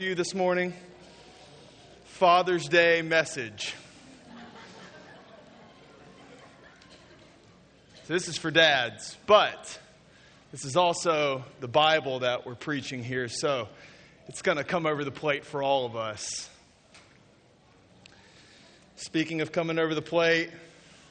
you this morning Father's Day message. So, this is for dads, but this is also the Bible that we're preaching here, so it's going to come over the plate for all of us. Speaking of coming over the plate,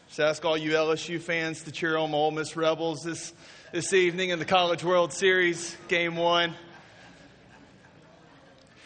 just ask all you LSU fans to cheer on Ole Miss Rebels this, this evening in the College World Series, Game 1.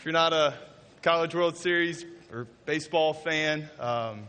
If you're not a College World Series or baseball fan, um,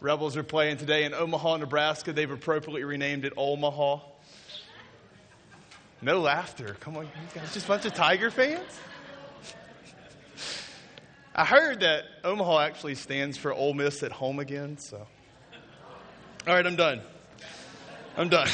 Rebels are playing today in Omaha, Nebraska. They've appropriately renamed it Omaha. No laughter. Come on, you guys, just a bunch of Tiger fans? I heard that Omaha actually stands for Ole Miss at home again, so. All right, I'm done. I'm done.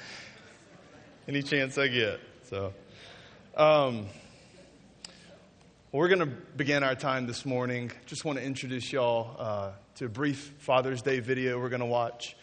Any chance I get, so. Um, we're going to begin our time this morning. Just want to introduce y'all uh, to a brief Father's Day video we're going to watch,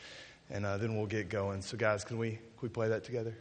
and uh, then we'll get going. So, guys, can we, can we play that together?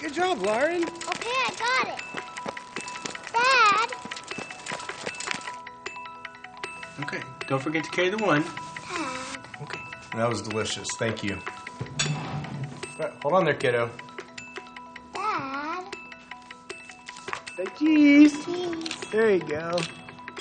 Good job, Lauren. Okay, I got it. Dad. Okay, don't forget to carry the one. Dad. Okay. That was delicious. Thank you. Right, hold on there, kiddo. Dad. Say cheese. Cheese. There you go.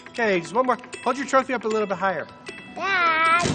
Okay, just one more. Hold your trophy up a little bit higher. Dad.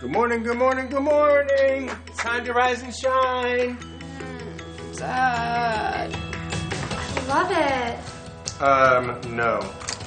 Good morning, good morning, good morning. It's time to rise and shine. Dad. I love it. Um, no.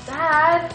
Dad.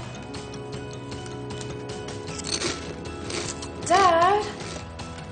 Dad.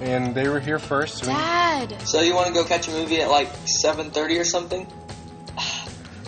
And they were here first. So we- Dad. So you want to go catch a movie at like 7:30 or something?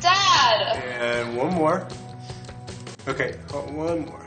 Dad. And one more. Okay, uh, one more.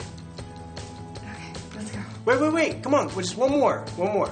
Okay, let's go. Wait, wait, wait. Come on, just one more. One more.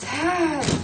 Dad.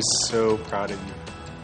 I'm so proud of you.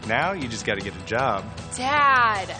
Now you just got to get a job. Dad.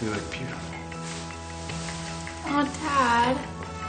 You look beautiful. Oh, Dad.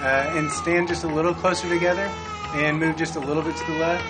Uh, and stand just a little closer together and move just a little bit to the left.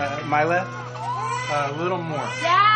Uh, my left. Uh, a little more. Dad.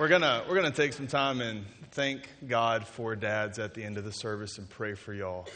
We're gonna we're gonna take some time and thank God for dads at the end of the service and pray for y'all.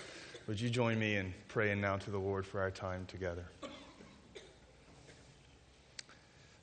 Would you join me in praying now to the Lord for our time together?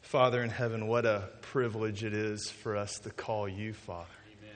Father in heaven, what a privilege it is for us to call you Father. Amen.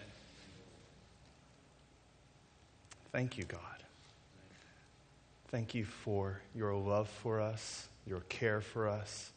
Thank you, God. Thank you for your love for us, your care for us.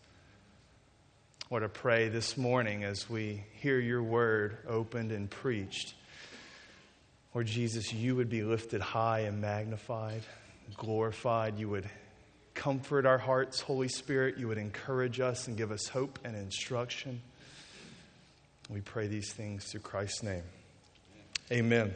Lord, I pray this morning as we hear your word opened and preached, Lord Jesus, you would be lifted high and magnified, glorified. You would comfort our hearts, Holy Spirit. You would encourage us and give us hope and instruction. We pray these things through Christ's name. Amen.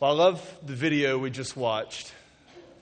Well, I love the video we just watched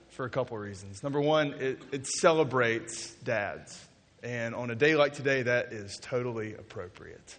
for a couple reasons. Number one, it, it celebrates dads. And on a day like today, that is totally appropriate.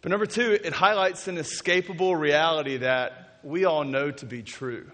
But number two, it highlights an escapable reality that we all know to be true.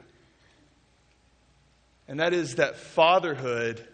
And that is that fatherhood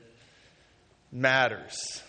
matters.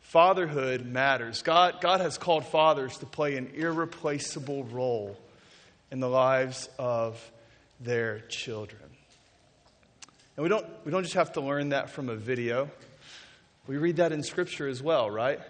Fatherhood matters. God, God has called fathers to play an irreplaceable role in the lives of their children. And we don't, we don't just have to learn that from a video. We read that in Scripture as well, right?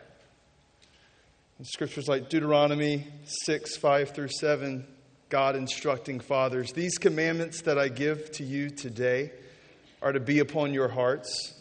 In scriptures like Deuteronomy 6, 5 through 7, God instructing fathers, These commandments that I give to you today are to be upon your hearts.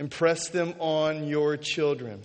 Impress them on your children.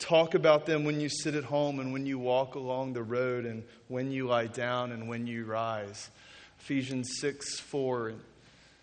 Talk about them when you sit at home and when you walk along the road and when you lie down and when you rise. Ephesians 6 4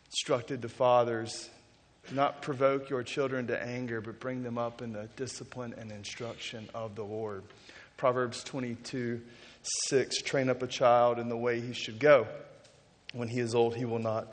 instructed the fathers not provoke your children to anger, but bring them up in the discipline and instruction of the Lord. Proverbs 22 6 Train up a child in the way he should go. When he is old, he will not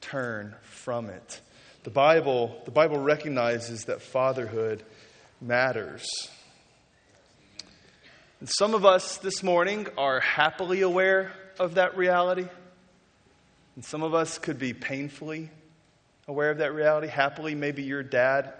turn from it. The Bible, the Bible recognizes that fatherhood matters. And some of us this morning are happily aware of that reality. And some of us could be painfully aware of that reality. Happily, maybe your dad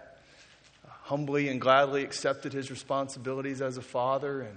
humbly and gladly accepted his responsibilities as a father and,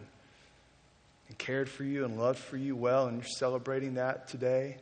and cared for you and loved for you well, and you're celebrating that today.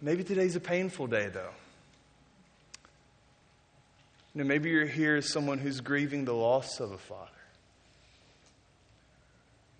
Maybe today's a painful day, though. You know, maybe you're here as someone who's grieving the loss of a father.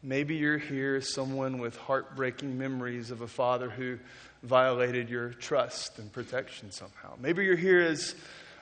Maybe you're here as someone with heartbreaking memories of a father who violated your trust and protection somehow. Maybe you're here as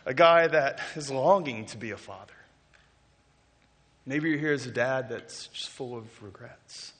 a guy that is longing to be a father. Maybe you're here as a dad that's just full of regrets.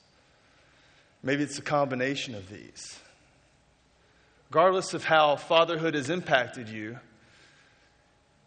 Maybe it's a combination of these. Regardless of how fatherhood has impacted you,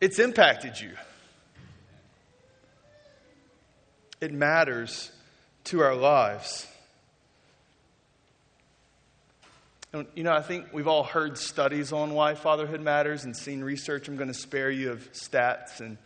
it's impacted you. It matters to our lives. And, you know, I think we've all heard studies on why fatherhood matters and seen research. I'm going to spare you of stats and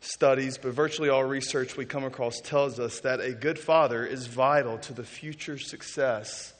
studies, but virtually all research we come across tells us that a good father is vital to the future success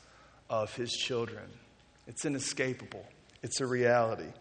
of his children. It's inescapable, it's a reality.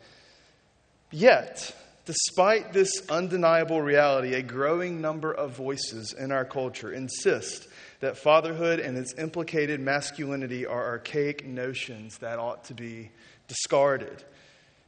Yet, despite this undeniable reality, a growing number of voices in our culture insist that fatherhood and its implicated masculinity are archaic notions that ought to be discarded.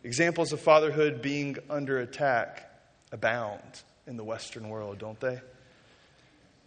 Examples of fatherhood being under attack abound in the Western world, don't they?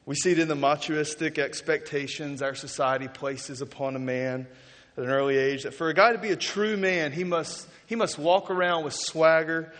We see it in the machoistic expectations our society places upon a man at an early age that for a guy to be a true man, he must, he must walk around with swagger,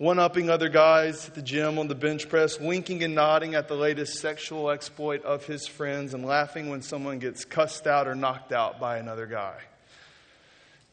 one upping other guys at the gym on the bench press, winking and nodding at the latest sexual exploit of his friends, and laughing when someone gets cussed out or knocked out by another guy.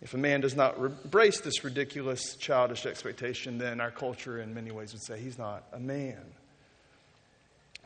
If a man does not embrace this ridiculous childish expectation, then our culture in many ways would say he's not a man.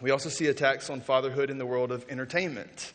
We also see attacks on fatherhood in the world of entertainment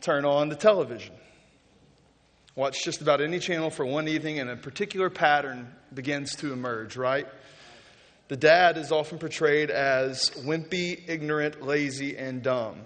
turn on the television. Watch just about any channel for one evening, and a particular pattern begins to emerge, right? The dad is often portrayed as wimpy, ignorant, lazy, and dumb.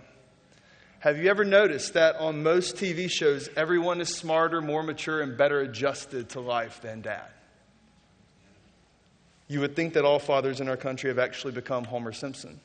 Have you ever noticed that on most TV shows, everyone is smarter, more mature, and better adjusted to life than dad? You would think that all fathers in our country have actually become Homer Simpson.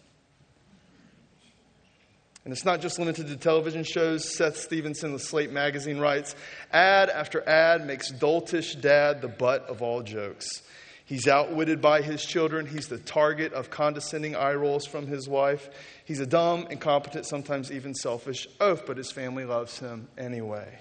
And it's not just limited to television shows. Seth Stevenson of Slate magazine writes Ad after ad makes doltish dad the butt of all jokes. He's outwitted by his children. He's the target of condescending eye rolls from his wife. He's a dumb, incompetent, sometimes even selfish oaf, but his family loves him anyway.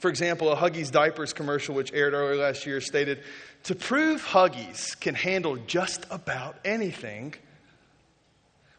For example, a Huggies diapers commercial, which aired earlier last year, stated To prove Huggies can handle just about anything,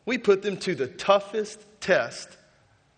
we put them to the toughest test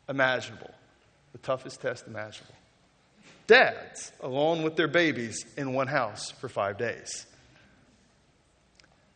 imaginable. The toughest test imaginable. Dads, alone with their babies, in one house for five days.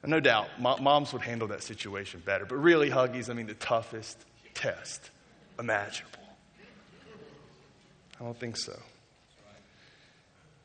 And no doubt, moms would handle that situation better, but really, Huggies, I mean, the toughest test imaginable. I don't think so.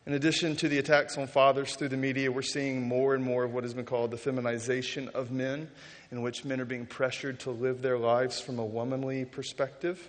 In addition to the attacks on fathers through the media, we're seeing more and more of what has been called the feminization of men, in which men are being pressured to live their lives from a womanly perspective.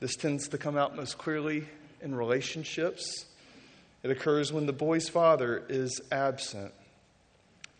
This tends to come out most clearly in relationships. It occurs when the boy's father is absent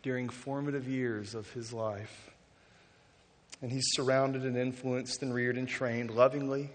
during formative years of his life. And he's surrounded and influenced and reared and trained lovingly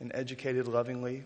and educated lovingly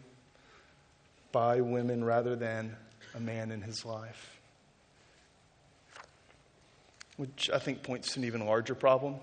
by women rather than a man in his life. Which I think points to an even larger problem.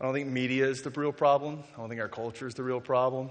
I don't think media is the real problem. I don't think our culture is the real problem.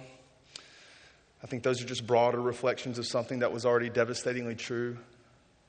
I think those are just broader reflections of something that was already devastatingly true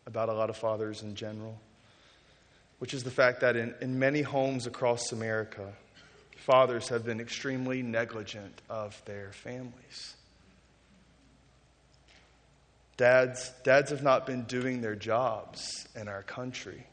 about a lot of fathers in general, which is the fact that in, in many homes across America, fathers have been extremely negligent of their families. Dads, dads have not been doing their jobs in our country.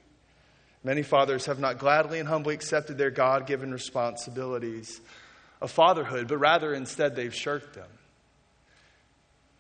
Many fathers have not gladly and humbly accepted their God given responsibilities of fatherhood, but rather instead they've shirked them.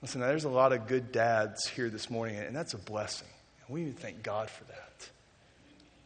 Listen, there's a lot of good dads here this morning, and that's a blessing. We need to thank God for that.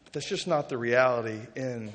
But that's just not the reality in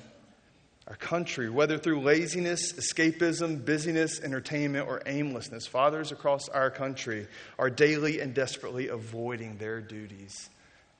our country, whether through laziness, escapism, busyness, entertainment, or aimlessness. Fathers across our country are daily and desperately avoiding their duties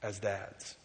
as dads.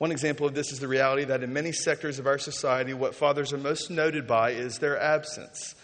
One example of this is the reality that in many sectors of our society, what fathers are most noted by is their absence.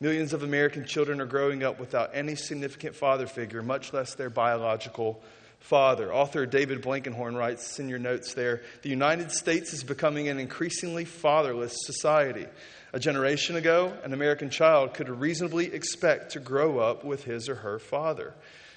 Millions of American children are growing up without any significant father figure, much less their biological father. Author David Blankenhorn writes in your notes there the United States is becoming an increasingly fatherless society. A generation ago, an American child could reasonably expect to grow up with his or her father.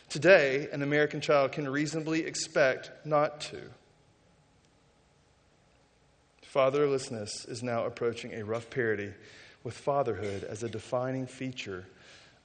Today, an American child can reasonably expect not to. Fatherlessness is now approaching a rough parity with fatherhood as a defining feature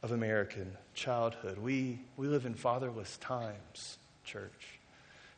of American childhood. We, we live in fatherless times, church.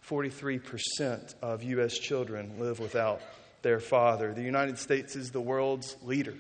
43% of U.S. children live without their father. The United States is the world's leader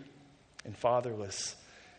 in fatherless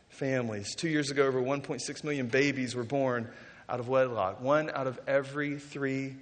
families. Two years ago, over 1.6 million babies were born out of wedlock. One out of every three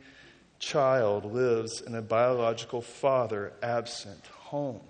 child lives in a biological father absent home.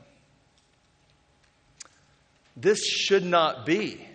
This should not be.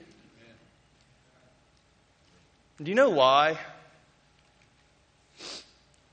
Do you know why?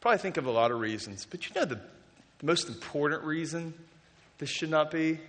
Probably think of a lot of reasons, but you know the, the most important reason this should not be?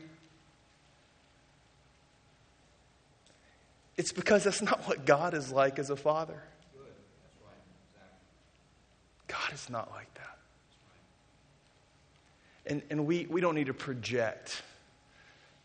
It's because that's not what God is like as a father. God is not like that. And, and we, we don't need to project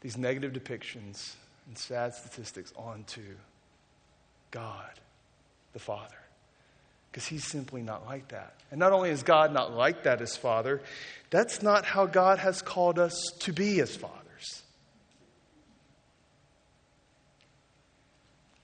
these negative depictions and sad statistics onto God, the Father. Because He's simply not like that. And not only is God not like that as Father, that's not how God has called us to be as fathers.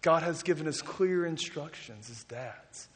God has given us clear instructions as dads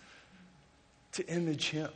to image Him.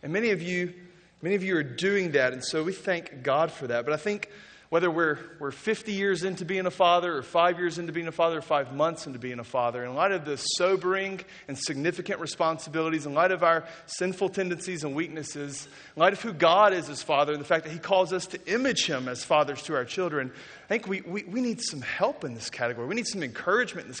And many of you, many of you are doing that, and so we thank God for that. But I think whether we're, we're 50 years into being a father, or five years into being a father, or five months into being a father, in light of the sobering and significant responsibilities, in light of our sinful tendencies and weaknesses, in light of who God is as father, and the fact that He calls us to image Him as fathers to our children, I think we, we, we need some help in this category. We need some encouragement in this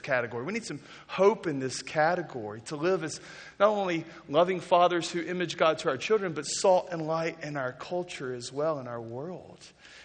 category. We need some hope in this category to live as not only loving fathers who image God to our children, but salt and light in our culture as well, in our world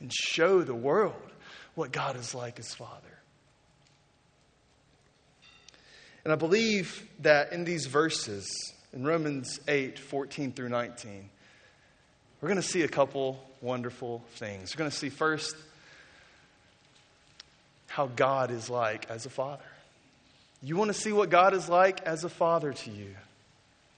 and show the world what God is like as Father. And I believe that in these verses, in Romans 8 14 through 19, we're going to see a couple wonderful things. We're going to see first how God is like as a father. You want to see what God is like as a father to you.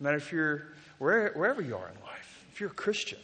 No matter if you're where, wherever you are in life, if you're a Christian,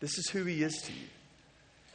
this is who He is to you.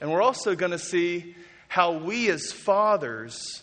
And we're also going to see how we as fathers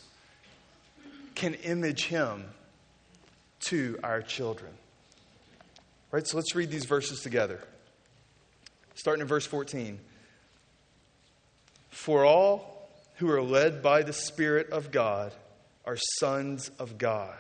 can image him to our children. Right? So let's read these verses together. Starting in verse 14. For all who are led by the Spirit of God are sons of God.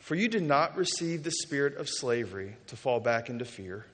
For you did not receive the spirit of slavery to fall back into fear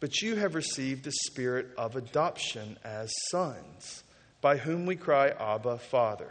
but you have received the spirit of adoption as sons, by whom we cry, Abba, Father.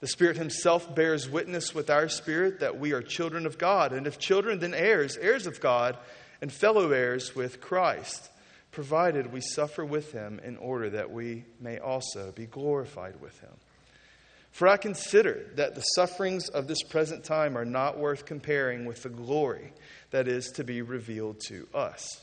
The Spirit Himself bears witness with our spirit that we are children of God, and if children, then heirs, heirs of God, and fellow heirs with Christ, provided we suffer with Him in order that we may also be glorified with Him. For I consider that the sufferings of this present time are not worth comparing with the glory that is to be revealed to us.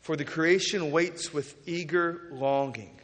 For the creation waits with eager longing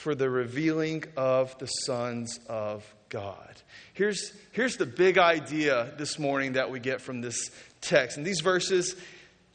for the revealing of the sons of God. Here's, here's the big idea this morning that we get from this text. And these verses,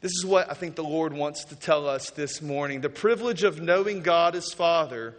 this is what I think the Lord wants to tell us this morning. The privilege of knowing God as Father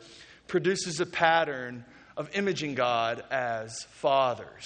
produces a pattern of imaging God as fathers.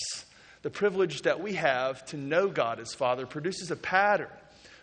The privilege that we have to know God as Father produces a pattern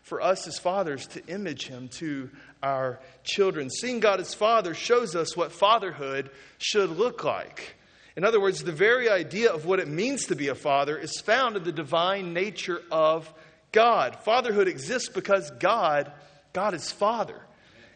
for us as fathers to image Him to our children. Seeing God as Father shows us what fatherhood should look like. In other words, the very idea of what it means to be a father is found in the divine nature of God. Fatherhood exists because God, God is Father.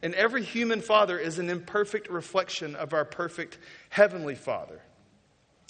And every human father is an imperfect reflection of our perfect heavenly Father.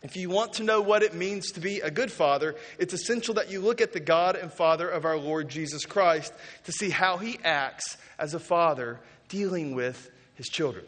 If you want to know what it means to be a good father, it's essential that you look at the God and Father of our Lord Jesus Christ to see how he acts as a father dealing with his children.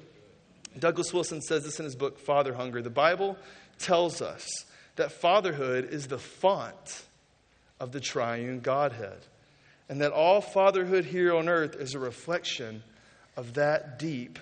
Douglas Wilson says this in his book, Father Hunger. The Bible tells us that fatherhood is the font of the triune Godhead, and that all fatherhood here on earth is a reflection of that deep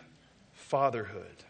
fatherhood.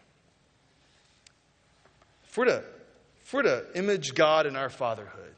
We're to, if we're to image God in our fatherhood,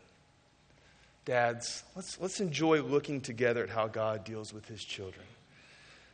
dads, let's, let's enjoy looking together at how God deals with his children.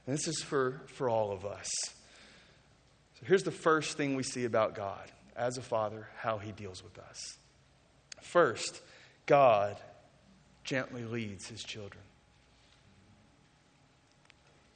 And this is for, for all of us. So here's the first thing we see about God as a father, how he deals with us. First, God gently leads his children.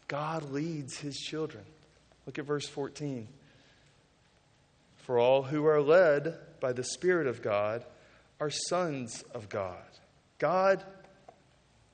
God leads his children. Look at verse 14. For all who are led by the Spirit of God are sons of God. God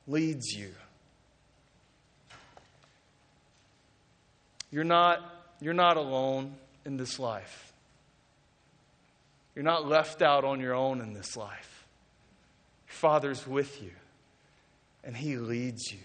leads you. You're not, you're not alone in this life. You're not left out on your own in this life. Your Father's with you, and He leads you.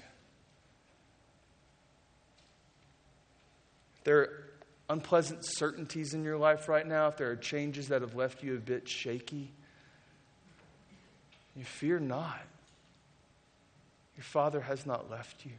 There unpleasant certainties in your life right now, if there are changes that have left you a bit shaky, you fear not. Your Father has not left you,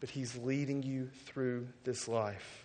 but He's leading you through this life.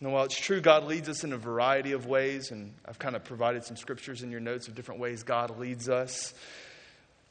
Now, while it's true God leads us in a variety of ways, and I've kind of provided some scriptures in your notes of different ways God leads us,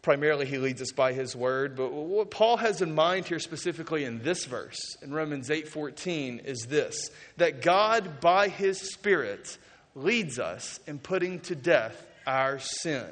Primarily, he leads us by his word. But what Paul has in mind here, specifically in this verse, in Romans 8:14, is this: that God, by his Spirit, leads us in putting to death our sin.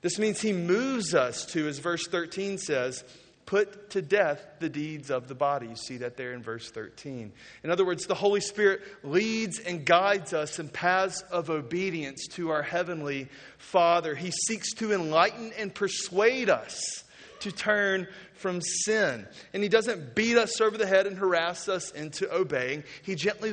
This means he moves us to, as verse 13 says, put to death the deeds of the body. You see that there in verse 13. In other words, the Holy Spirit leads and guides us in paths of obedience to our Heavenly Father. He seeks to enlighten and persuade us to turn from sin. And He doesn't beat us over the head and harass us into obeying, He gently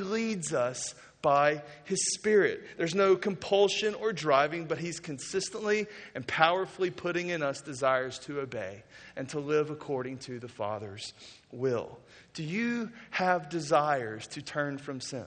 leads us by His Spirit. There's no compulsion or driving, but He's consistently and powerfully putting in us desires to obey and to live according to the Father's will. Do you have desires to turn from sin?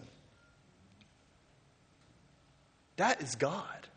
That is God.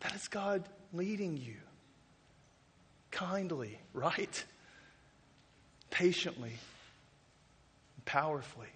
That is God leading you kindly, right? Patiently, powerfully.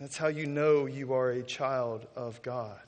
That's how you know you are a child of God.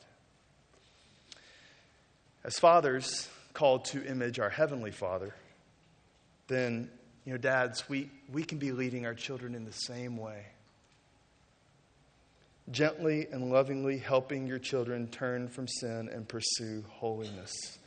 As fathers called to image our Heavenly Father, then, you know, dads, we, we can be leading our children in the same way. Gently and lovingly helping your children turn from sin and pursue holiness.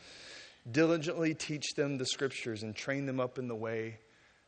Diligently teach them the scriptures and train them up in the way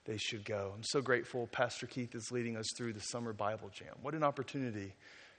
they should go. I'm so grateful Pastor Keith is leading us through the summer Bible jam. What an opportunity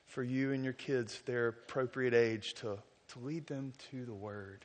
for you and your kids, their appropriate age, to, to lead them to the Word.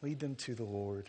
Lead them to the Lord.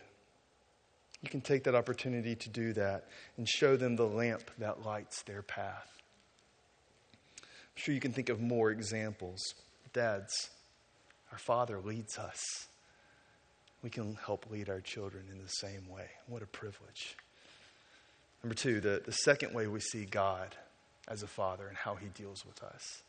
You can take that opportunity to do that and show them the lamp that lights their path. I'm sure you can think of more examples. Dads, our Father leads us we can help lead our children in the same way. What a privilege. Number two, the, the second way we see God as a father and how he deals with us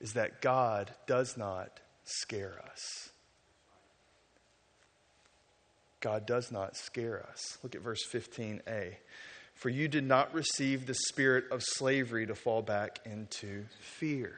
is that God does not scare us. God does not scare us. Look at verse 15a. For you did not receive the spirit of slavery to fall back into fear.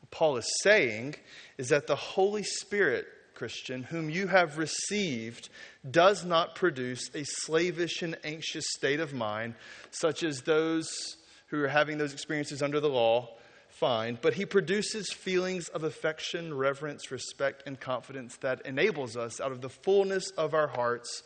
What Paul is saying is that the Holy Spirit, Christian, whom you have received, does not produce a slavish and anxious state of mind, such as those who are having those experiences under the law find, but he produces feelings of affection, reverence, respect, and confidence that enables us, out of the fullness of our hearts,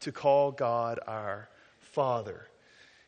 to call God our Father.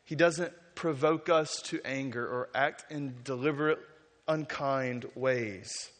He doesn't provoke us to anger or act in deliberate, unkind ways.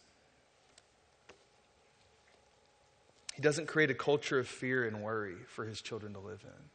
He doesn't create a culture of fear and worry for his children to live in.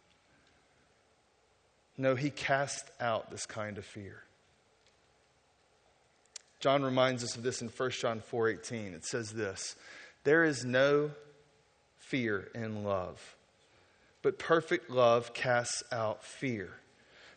No, he casts out this kind of fear. John reminds us of this in 1 John 4:18. It says this, "There is no fear in love, but perfect love casts out fear.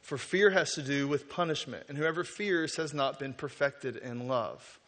For fear has to do with punishment, and whoever fears has not been perfected in love."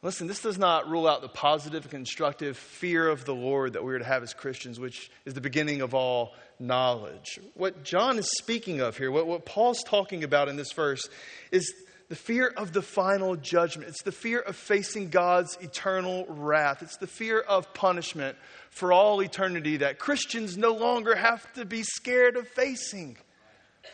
Listen, this does not rule out the positive constructive fear of the Lord that we are to have as Christians, which is the beginning of all knowledge. What John is speaking of here, what, what Paul's talking about in this verse, is the fear of the final judgment. It's the fear of facing God's eternal wrath. It's the fear of punishment for all eternity that Christians no longer have to be scared of facing.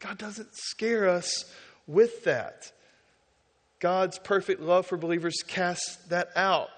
God doesn't scare us with that. God's perfect love for believers casts that out.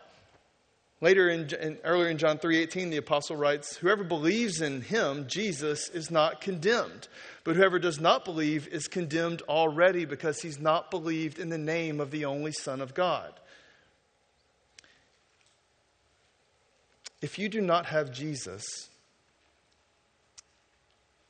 Later in, in, earlier in John 3:18 the apostle writes whoever believes in him Jesus is not condemned but whoever does not believe is condemned already because he's not believed in the name of the only son of God. If you do not have Jesus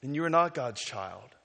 then you are not God's child.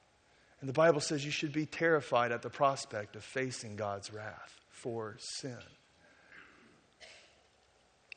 And the Bible says you should be terrified at the prospect of facing God's wrath for sin.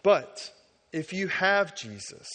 But if you have Jesus,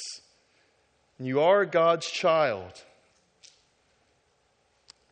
and you are God's child,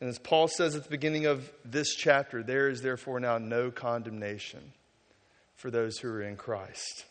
and as Paul says at the beginning of this chapter, there is therefore now no condemnation for those who are in Christ.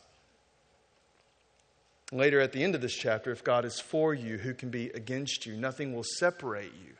Later at the end of this chapter, if God is for you, who can be against you? Nothing will separate you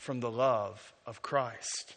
from the love of Christ.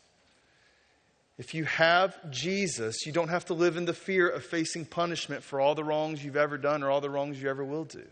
If you have Jesus, you don't have to live in the fear of facing punishment for all the wrongs you've ever done or all the wrongs you ever will do.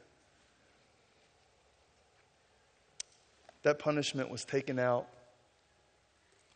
That punishment was taken out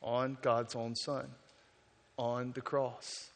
on God's own Son, on the cross,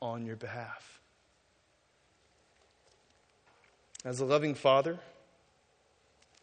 on your behalf. As a loving Father,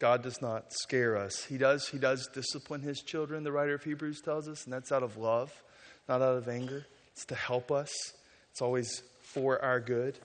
God does not scare us. He does, he does discipline his children, the writer of Hebrews tells us, and that's out of love not out of anger. It's to help us, it's always for our good.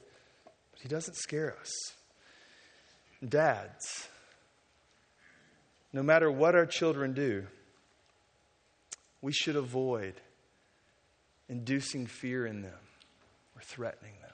But He doesn't scare us. Dads, no matter what our children do, we should avoid inducing fear in them or threatening them.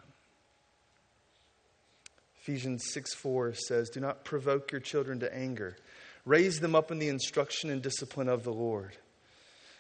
Ephesians 6 4 says, Do not provoke your children to anger. Raise them up in the instruction and discipline of the Lord.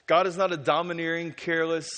God is not a domineering, careless,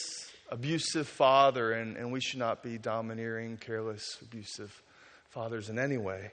abusive father, and, and we should not be domineering, careless, abusive fathers in any way.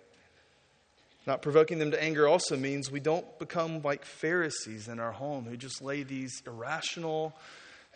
Not provoking them to anger also means we don't become like Pharisees in our home who just lay these irrational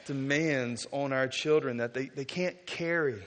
demands on our children that they, they can't carry.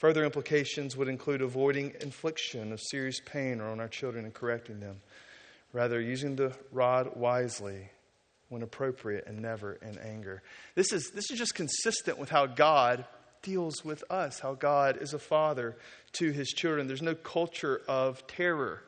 Further implications would include avoiding infliction of serious pain or on our children and correcting them, rather, using the rod wisely when appropriate and never in anger. This is, this is just consistent with how God deals with us, how God is a father to his children. There's no culture of terror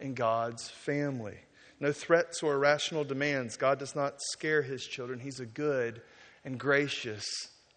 in God's family, no threats or irrational demands. God does not scare his children. He's a good and gracious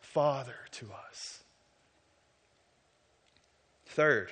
father to us. Third,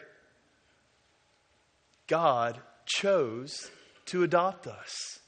God chose to adopt us.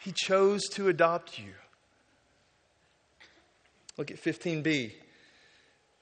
He chose to adopt you. Look at 15b. It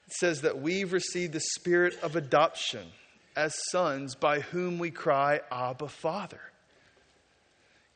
says that we've received the spirit of adoption as sons by whom we cry, Abba, Father.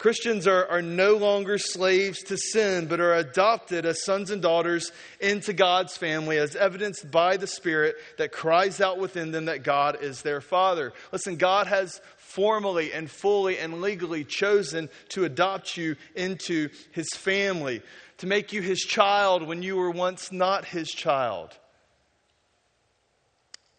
Christians are, are no longer slaves to sin, but are adopted as sons and daughters into God's family, as evidenced by the Spirit that cries out within them that God is their Father. Listen, God has formally and fully and legally chosen to adopt you into His family, to make you His child when you were once not His child.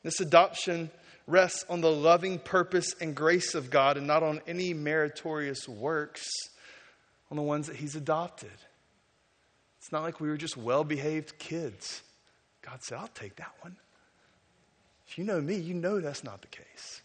This adoption rests on the loving purpose and grace of God and not on any meritorious works, on the ones that He's adopted. It's not like we were just well behaved kids. God said, I'll take that one. If you know me, you know that's not the case.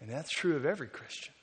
And that's true of every Christian.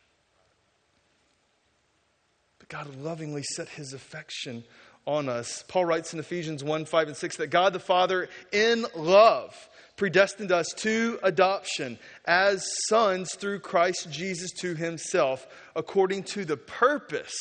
But God lovingly set his affection on us. Paul writes in Ephesians 1 5 and 6 that God the Father, in love, predestined us to adoption as sons through Christ Jesus to himself, according to the purpose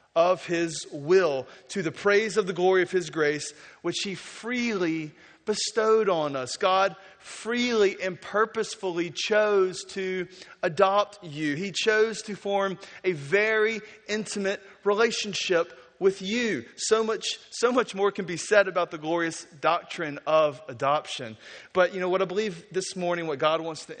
of his will, to the praise of the glory of his grace, which he freely bestowed on us. God freely and purposefully chose to adopt you. He chose to form a very intimate relationship with you. So much, so much more can be said about the glorious doctrine of adoption. But you know what I believe this morning, what God wants to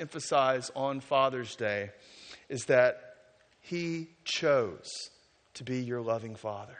emphasize on Father's Day is that He chose to be your loving Father.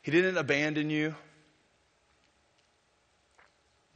He didn't abandon you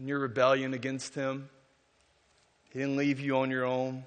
in your rebellion against Him. He didn't leave you on your own.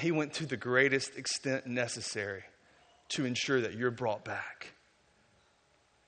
He went to the greatest extent necessary to ensure that you're brought back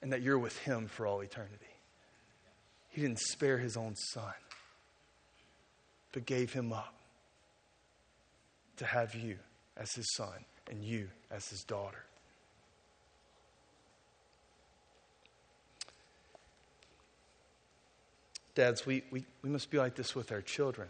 and that you're with him for all eternity. He didn't spare his own son, but gave him up to have you as his son and you as his daughter. Dads, we, we, we must be like this with our children.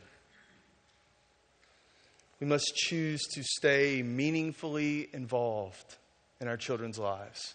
We must choose to stay meaningfully involved in our children's lives.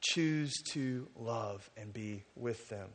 Choose to love and be with them.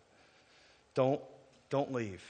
Don't, don't leave.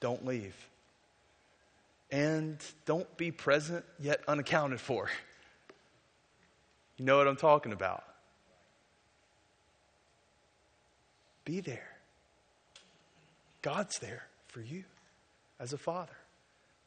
Don't leave. And don't be present yet unaccounted for. You know what I'm talking about. Be there. God's there for you as a father.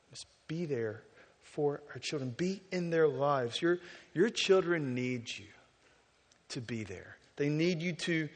Must be there for our children. Be in their lives. Your, your children need you to be there. They need you to,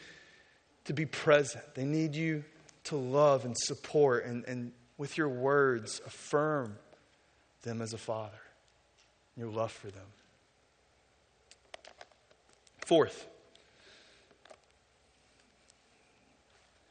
to be present. They need you to love and support and, and with your words affirm them as a father, your love for them. Fourth,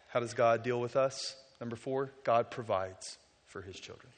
how does God deal with us? Number four, God provides for his children.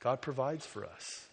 God provides for us.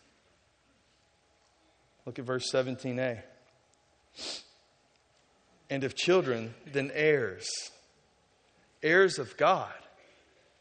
Look at verse 17a. And if children, then heirs, heirs of God,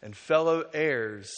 and fellow heirs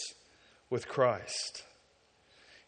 with Christ.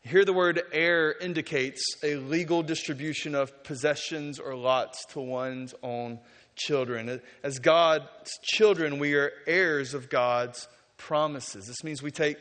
Here, the word heir indicates a legal distribution of possessions or lots to one's own children. As God's children, we are heirs of God's promises. This means we take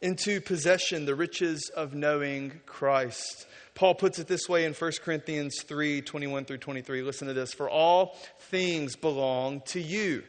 into possession the riches of knowing Christ. Paul puts it this way in 1 Corinthians 3 21 through 23. Listen to this. For all things belong to you,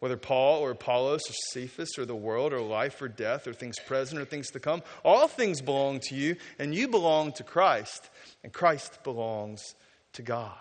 whether Paul or Apollos or Cephas or the world or life or death or things present or things to come. All things belong to you, and you belong to Christ, and Christ belongs to God.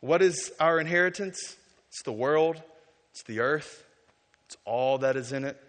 What is our inheritance? It's the world, it's the earth, it's all that is in it.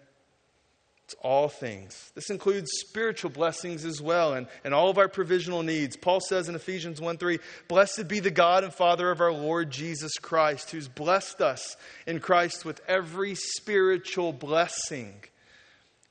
It's all things. This includes spiritual blessings as well and, and all of our provisional needs. Paul says in Ephesians 1 3, Blessed be the God and Father of our Lord Jesus Christ, who's blessed us in Christ with every spiritual blessing.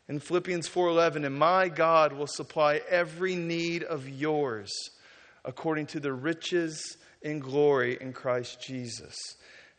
In Philippians 4:11, and my God will supply every need of yours according to the riches in glory in Christ Jesus.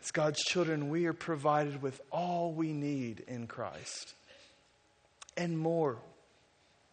As God's children, we are provided with all we need in Christ and more.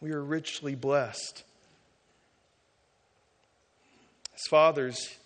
We are richly blessed. As fathers,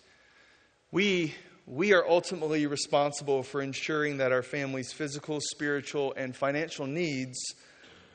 we we are ultimately responsible for ensuring that our family's physical, spiritual, and financial needs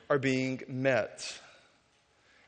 are being met.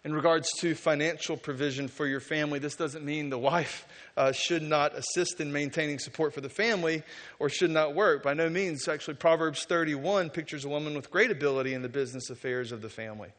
In regards to financial provision for your family, this doesn't mean the wife uh, should not assist in maintaining support for the family or should not work. By no means. Actually, Proverbs 31 pictures a woman with great ability in the business affairs of the family.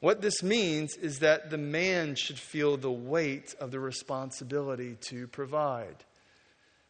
What this means is that the man should feel the weight of the responsibility to provide.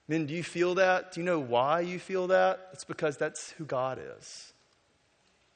Men, do you feel that? Do you know why you feel that? It's because that's who God is.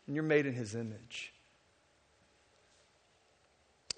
And you're made in his image.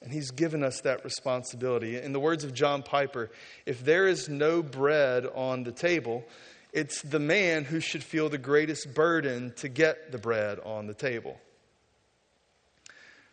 And he's given us that responsibility. In the words of John Piper, if there is no bread on the table, it's the man who should feel the greatest burden to get the bread on the table.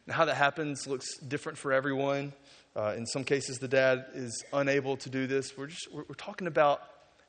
Now, how that happens looks different for everyone. Uh, in some cases, the dad is unable to do this. We're, just, we're, we're talking about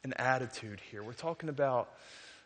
an attitude here. We're talking about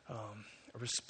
um,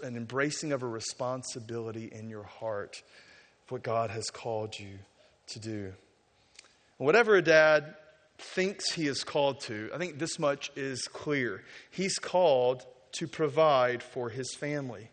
an embracing of a responsibility in your heart of what God has called you to do. Whatever a dad thinks he is called to, I think this much is clear. He's called to provide for his family.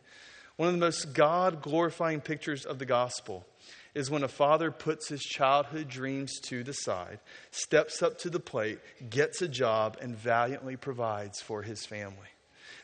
One of the most God glorifying pictures of the gospel is when a father puts his childhood dreams to the side, steps up to the plate, gets a job, and valiantly provides for his family.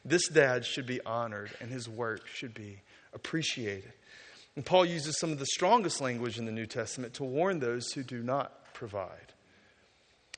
This dad should be honored and his work should be appreciated. And Paul uses some of the strongest language in the New Testament to warn those who do not provide.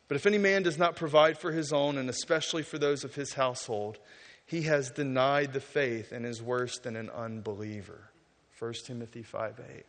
But if any man does not provide for his own, and especially for those of his household, he has denied the faith and is worse than an unbeliever. 1 Timothy 5 8.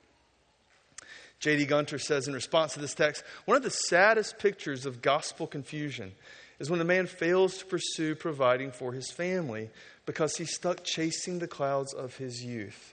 J.D. Gunter says in response to this text one of the saddest pictures of gospel confusion is when a man fails to pursue providing for his family because he's stuck chasing the clouds of his youth.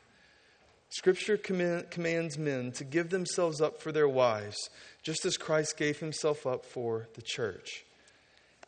Scripture command, commands men to give themselves up for their wives, just as Christ gave himself up for the church.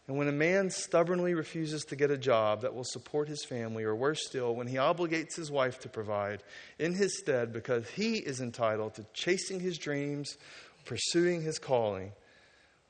And when a man stubbornly refuses to get a job that will support his family, or worse still, when he obligates his wife to provide in his stead because he is entitled to chasing his dreams, pursuing his calling,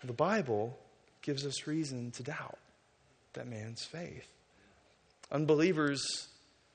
the Bible gives us reason to doubt that man's faith. Unbelievers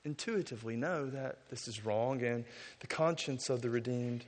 intuitively know that this is wrong, and the conscience of the redeemed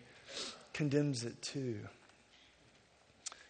condemns it too.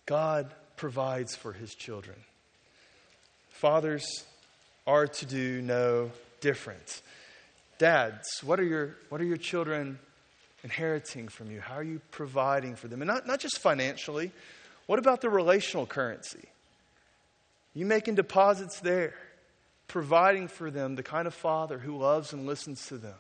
God provides for his children. Fathers are to do no different. Dads, what are your, what are your children inheriting from you? How are you providing for them? And not, not just financially, what about the relational currency? You making deposits there, providing for them the kind of father who loves and listens to them,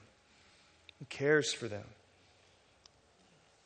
who cares for them.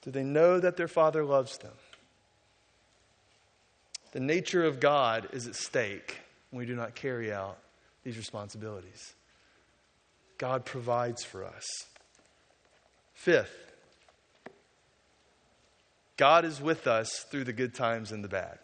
Do they know that their father loves them? The nature of God is at stake when we do not carry out these responsibilities. God provides for us. Fifth, God is with us through the good times and the bad.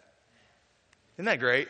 Isn't that great?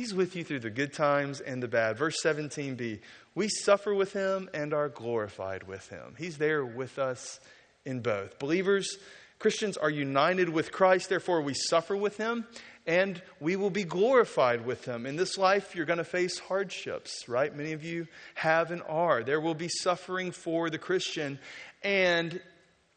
He's with you through the good times and the bad. Verse 17b We suffer with him and are glorified with him. He's there with us in both. Believers, Christians are united with Christ, therefore we suffer with him and we will be glorified with him. In this life, you're going to face hardships, right? Many of you have and are. There will be suffering for the Christian, and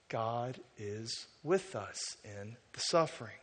God is with us in the suffering.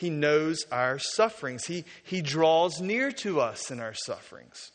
He knows our sufferings, He, he draws near to us in our sufferings.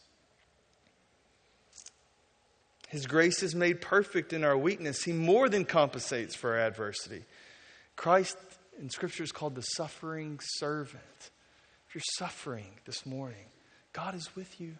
His grace is made perfect in our weakness. He more than compensates for our adversity. Christ in Scripture is called the suffering servant. If you're suffering this morning, God is with you.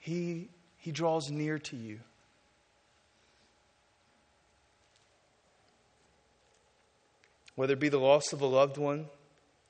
He, he draws near to you. Whether it be the loss of a loved one,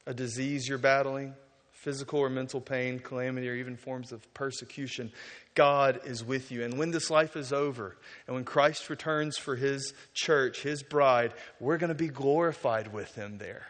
a disease you're battling, physical or mental pain, calamity, or even forms of persecution, God is with you. And when this life is over, and when Christ returns for his church, his bride, we're going to be glorified with him there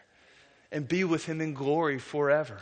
and be with him in glory forever.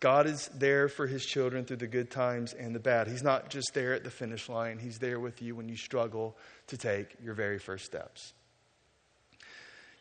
God is there for his children through the good times and the bad. He's not just there at the finish line, he's there with you when you struggle to take your very first steps.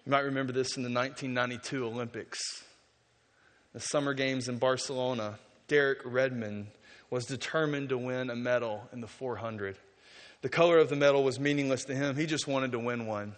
You might remember this in the 1992 Olympics. the Summer Games in Barcelona, Derek Redmond was determined to win a medal in the 400. The color of the medal was meaningless to him. He just wanted to win one.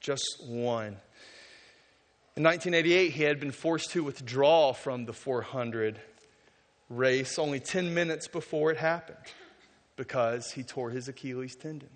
Just one. In 1988, he had been forced to withdraw from the 400 race only 10 minutes before it happened because he tore his Achilles tendon.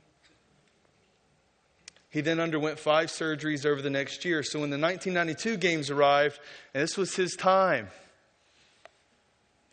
He then underwent five surgeries over the next year. So when the 1992 games arrived, and this was his time,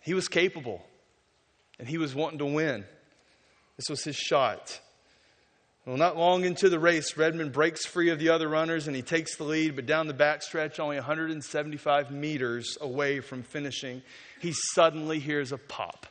he was capable and he was wanting to win. This was his shot. Well, not long into the race, Redmond breaks free of the other runners and he takes the lead, but down the backstretch, only 175 meters away from finishing, he suddenly hears a pop.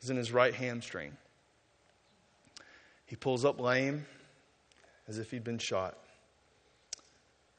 It's in his right hamstring. He pulls up lame as if he'd been shot.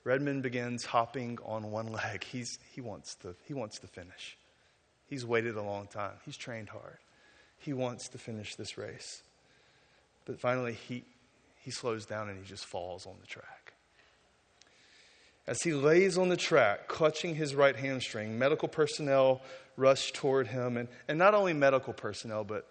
Redmond begins hopping on one leg. He's, he, wants to, he wants to finish. He's waited a long time, he's trained hard. He wants to finish this race. But finally, he, he slows down and he just falls on the track. As he lays on the track, clutching his right hamstring, medical personnel rush toward him. And, and not only medical personnel, but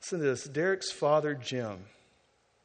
listen to this Derek's father, Jim,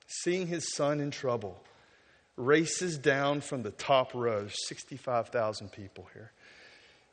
seeing his son in trouble, races down from the top row, 65,000 people here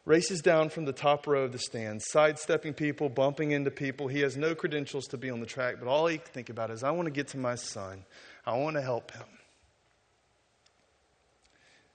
races down from the top row of the stand, sidestepping people, bumping into people. He has no credentials to be on the track, but all he can think about is, I want to get to my son. I want to help him.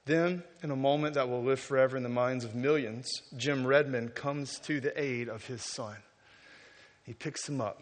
Then, in a moment that will live forever in the minds of millions, Jim Redmond comes to the aid of his son. He picks him up.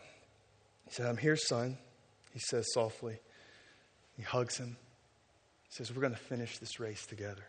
Said, I'm here, son, he says softly. He hugs him. He says, We're going to finish this race together.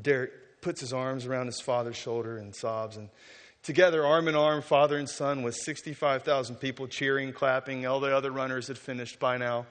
Derek puts his arms around his father's shoulder and sobs. And together, arm in arm, father and son, with 65,000 people cheering, clapping. All the other runners had finished by now.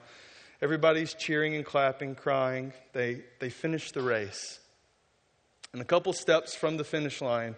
Everybody's cheering and clapping, crying. They, they finish the race. And a couple steps from the finish line,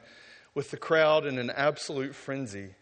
with the crowd in an absolute frenzy,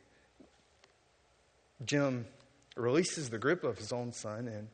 Jim releases the grip of his own son and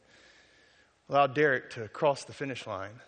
allowed Derek to cross the finish line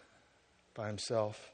by himself.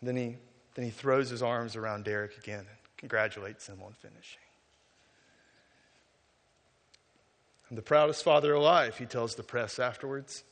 Then he, then he throws his arms around Derek again and congratulates him on finishing. I'm the proudest father alive, he tells the press afterwards,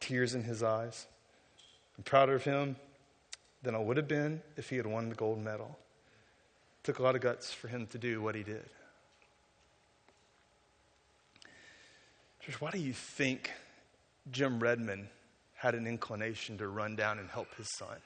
tears in his eyes. I'm prouder of him than I would have been if he had won the gold medal. It took a lot of guts for him to do what he did. Church, why do you think Jim Redmond had an inclination to run down and help his son?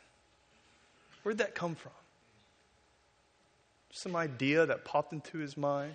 Where'd that come from? Some idea that popped into his mind?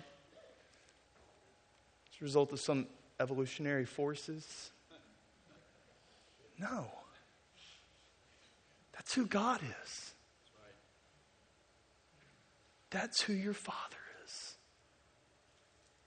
As a result of some evolutionary forces? No. That's who God is. That's who your Father.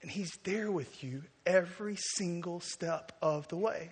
And He's there with you every single step of the way.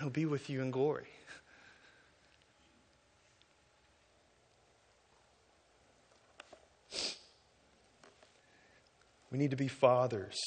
and He'll be with you in glory. We need to be fathers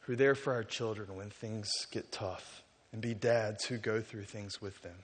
who are there for our children when things get tough, and be dads who go through things with them,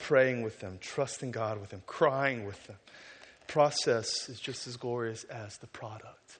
praying with them, trusting God with them, crying with them. Process is just as glorious as the product.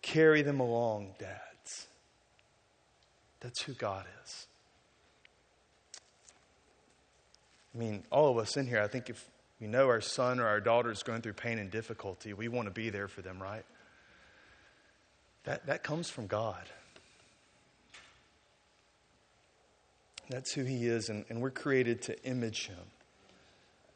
Carry them along, dads. That's who God is. I mean, all of us in here, I think if we know our son or our daughter is going through pain and difficulty, we want to be there for them, right? That, that comes from God. That's who He is, and, and we're created to image Him.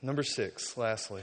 Number six, lastly,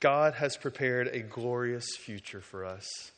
God has prepared a glorious future for us.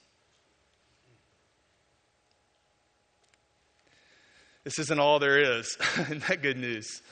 This isn't all there is. Isn't that good news?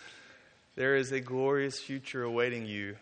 There is a glorious future awaiting you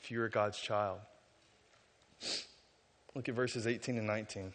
if you are God's child. Look at verses 18 and 19.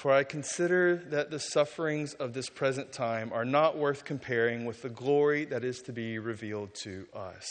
For I consider that the sufferings of this present time are not worth comparing with the glory that is to be revealed to us.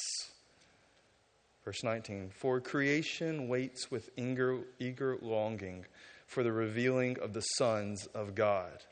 Verse 19 For creation waits with eager, eager longing for the revealing of the sons of God.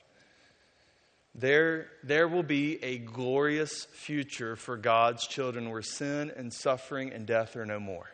There, there will be a glorious future for God's children where sin and suffering and death are no more.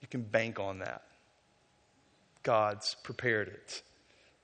You can bank on that. God's prepared it.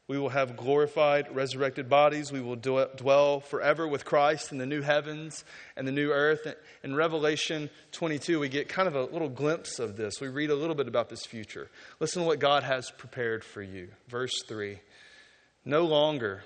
We will have glorified, resurrected bodies. We will dwell forever with Christ in the new heavens and the new earth. In Revelation 22, we get kind of a little glimpse of this. We read a little bit about this future. Listen to what God has prepared for you. Verse 3 No longer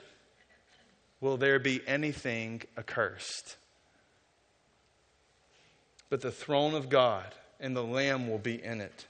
will there be anything accursed. But the throne of God and the Lamb will be in it,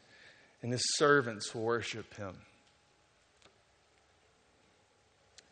and his servants will worship him.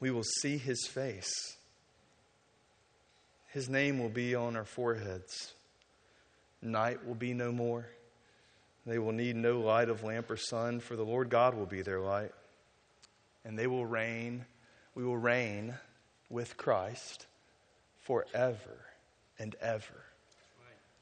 We will see his face. His name will be on our foreheads. Night will be no more. They will need no light of lamp or sun, for the Lord God will be their light. And they will reign. We will reign with Christ forever and ever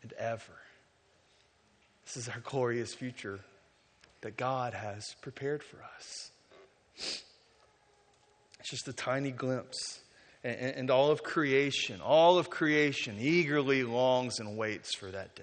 and ever. This is our glorious future that God has prepared for us. Just a tiny glimpse. And, and, all of creation, all of creation eagerly longs and waits for that day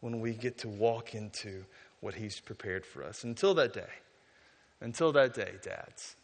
when we get to walk into what He's prepared for us. Until that day, until that day, dads,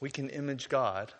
we can image God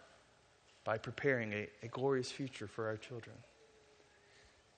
by preparing a, a glorious future for our children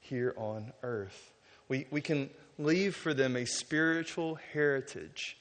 here on earth. We, we can leave for them a spiritual heritage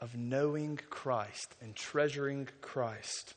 of knowing Christ and treasuring Christ.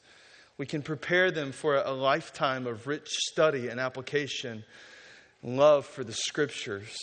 We can prepare them for a lifetime of rich study and application, love for the scriptures.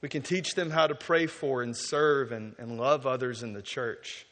We can teach them how to pray for and serve and, and love others in the church.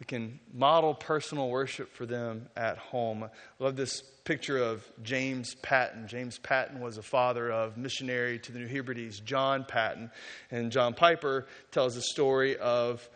We can model personal worship for them at home. I love this picture of James Paton. James Paton was a father of missionary to the New Hebrides, John Paton. And John Piper tells the story of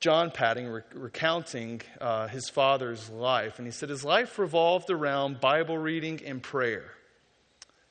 John Paton rec- recounting uh, his father's life. And he said his life revolved around Bible reading and prayer.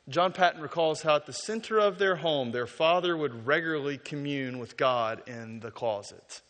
John Paton recalls how at the center of their home, their father would regularly commune with God in the closet.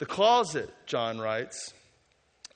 The closet, John writes,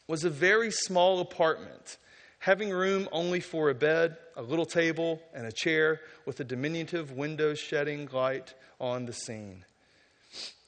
was a very small apartment, having room only for a bed, a little table, and a chair with a diminutive window shedding light on the scene.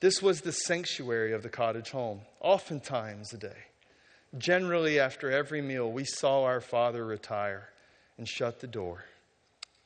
This was the sanctuary of the cottage home, oftentimes a day. Generally, after every meal, we saw our father retire and shut the door,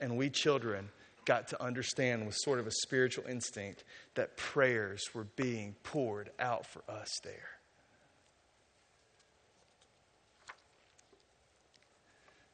and we children got to understand with sort of a spiritual instinct that prayers were being poured out for us there.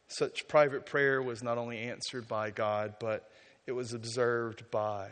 Such private prayer was not only answered by God, but it was observed by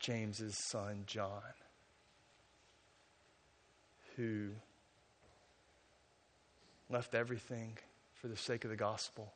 James's son John, who left everything for the sake of the gospel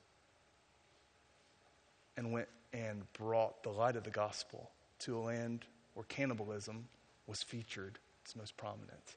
and went and brought the light of the gospel to a land where cannibalism was featured its most prominent.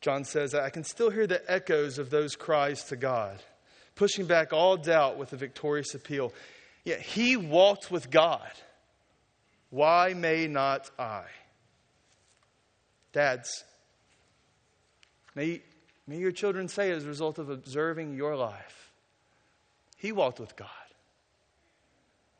John says, I can still hear the echoes of those cries to God, pushing back all doubt with a victorious appeal. Yet he walked with God. Why may not I? Dads, may, may your children say as a result of observing your life, he walked with God.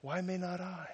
Why may not I?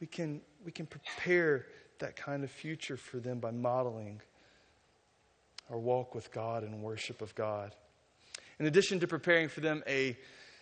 We can, we can prepare that kind of future for them by modeling our walk with God and worship of God. In addition to preparing for them a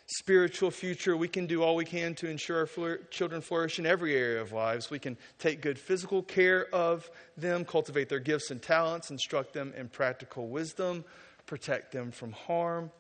spiritual future, we can do all we can to ensure our children flourish in every area of lives. We can take good physical care of them, cultivate their gifts and talents, instruct them in practical wisdom, protect them from harm,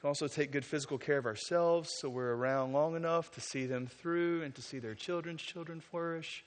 can also take good physical care of ourselves so we're around long enough to see them through and to see their children's children flourish.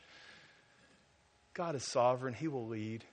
God is sovereign, He will lead.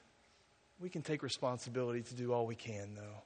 We can take responsibility to do all we can, though,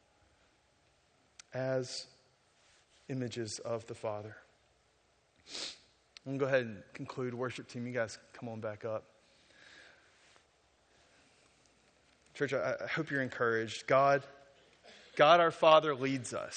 as images of the Father. I'm going to go ahead and conclude. Worship team, you guys come on back up. Church, I, I hope you're encouraged. God God our Father leads us.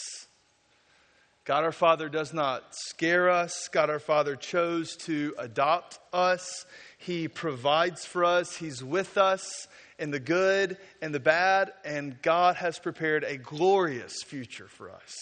God our Father does not scare us. God our Father chose to adopt us. He provides for us. He's with us in the good and the bad. And God has prepared a glorious future for us.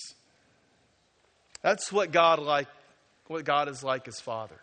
That's what God like what God is like as Father.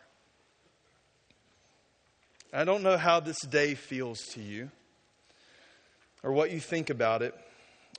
I don't know how this day feels to you, or what you think about it,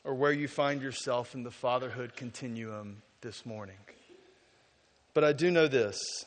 or where you find yourself in the fatherhood continuum this morning. But I do know this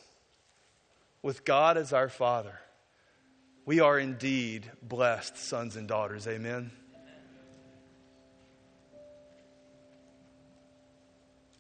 with God as our Father, we are indeed blessed sons and daughters. Amen.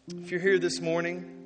If you're here this morning,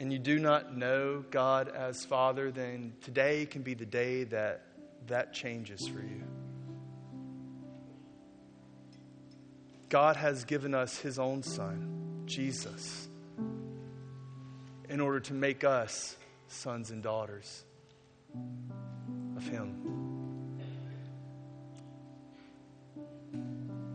and you do not know God as Father, then today can be the day that that changes for you. God has given us His own Son, Jesus, in order to make us sons and daughters of Him.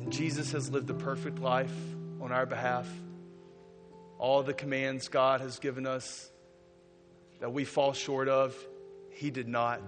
And Jesus has lived a perfect life on our behalf all the commands God has given us that we fall short of, He did not.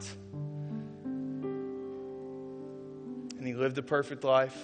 And He lived a perfect life,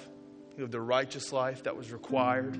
He lived a righteous life that was required.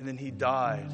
And then He died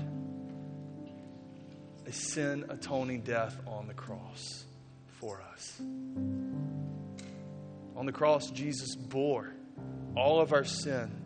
a sin atoning death on the cross for us. On the cross, Jesus bore all of our sin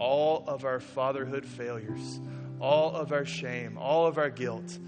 all of our fatherhood failures, all of our shame, all of our guilt.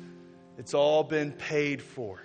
It's all been paid for.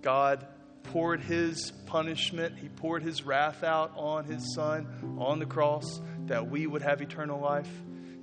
God poured his punishment, he poured his wrath out on his son on the cross that we would have eternal life,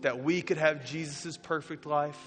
that we could have Jesus' perfect life,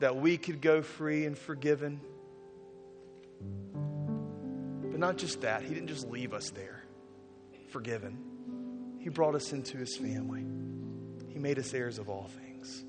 that we could go free and forgiven. But not just that, he didn't just leave us there, forgiven. He brought us into his family. He made us heirs of all things.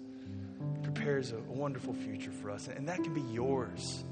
He prepares a, a wonderful future for us, and that can be yours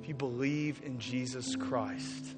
if you believe in Jesus Christ.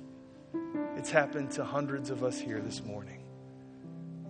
It's happened to hundreds of us here this morning.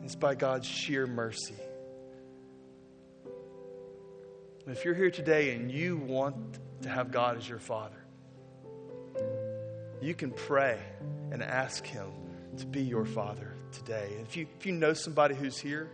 It's by God's sheer mercy. If you're here today and you want to have God as your Father, you can pray and ask Him to be your Father today. If you, if you know somebody who's here,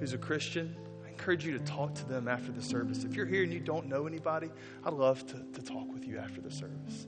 who's a Christian, I encourage you to talk to them after the service. If you're here and you don't know anybody, I'd love to, to talk with you after the service.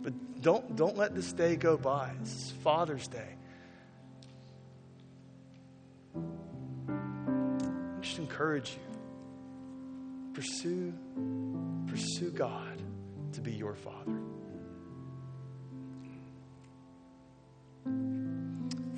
But don't, don't let this day go by. It's Father's Day. I just encourage you. Pursue, pursue God to be your Father.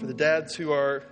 for the dads who are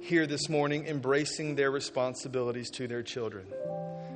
here this morning embracing their responsibilities to their children.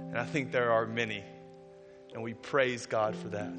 And I think there are many, and we praise God for that.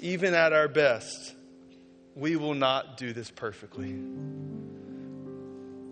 Even at our best, we will not do this perfectly.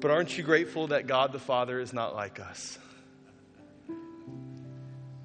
But aren't you grateful that God the Father is not like us?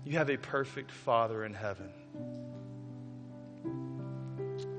You have a perfect Father in heaven.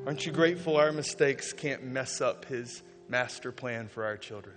Aren't you grateful our mistakes can't mess up His master plan for our children?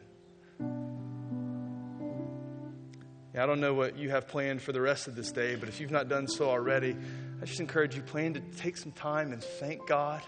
I don't know what you have planned for the rest of this day, but if you've not done so already, I just encourage you plan to take some time and thank God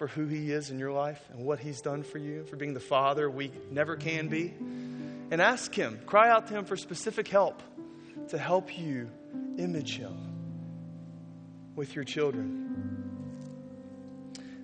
for who He is in your life and what He's done for you, for being the Father we never can be. And ask Him, cry out to Him for specific help to help you image Him with your children.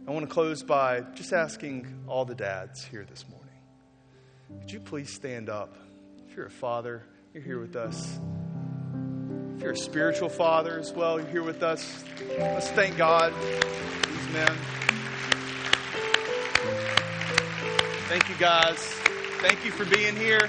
I want to close by just asking all the dads here this morning could you please stand up? If you're a father, you're here with us. If you're a spiritual father as well, you're here with us. Let's thank God these men. Thank you, guys. Thank you for being here.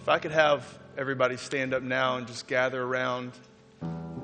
If I could have everybody stand up now and just gather around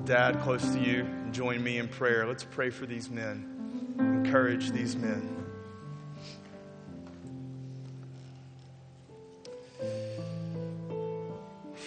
dad close to you and join me in prayer. Let's pray for these men, encourage these men.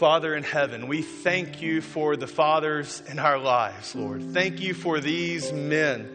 Father in heaven, we thank you for the fathers in our lives, Lord. Thank you for these men.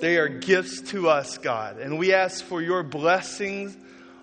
They are gifts to us, God. And we ask for your blessings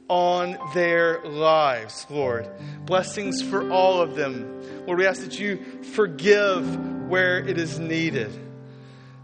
on their lives, Lord. Blessings for all of them. Lord, we ask that you forgive where it is needed.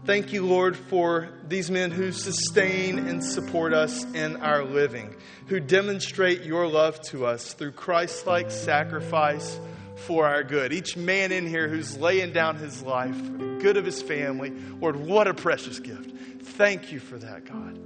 Thank you, Lord, for these men who sustain and support us in our living, who demonstrate your love to us through Christ like sacrifice for our good. Each man in here who's laying down his life for the good of his family, Lord, what a precious gift. Thank you for that, God.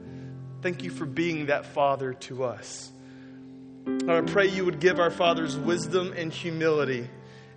Thank you for being that father to us. Lord, I pray you would give our fathers wisdom and humility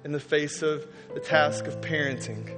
in the face of the task of parenting.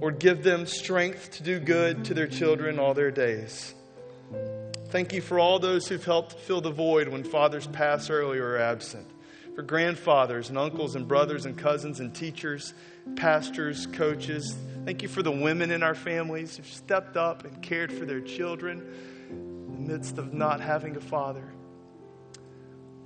Lord, give them strength to do good to their children all their days. Thank you for all those who've helped fill the void when fathers pass early or are absent. For grandfathers and uncles and brothers and cousins and teachers, pastors, coaches. Thank you for the women in our families who've stepped up and cared for their children in the midst of not having a father.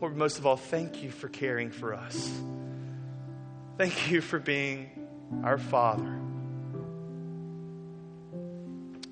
Lord, most of all, thank you for caring for us. Thank you for being our Father.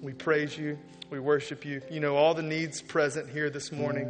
We praise you. We worship you. You know all the needs present here this morning.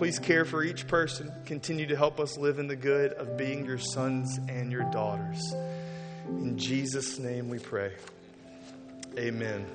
Please care for each person. Continue to help us live in the good of being your sons and your daughters. In Jesus' name we pray. Amen.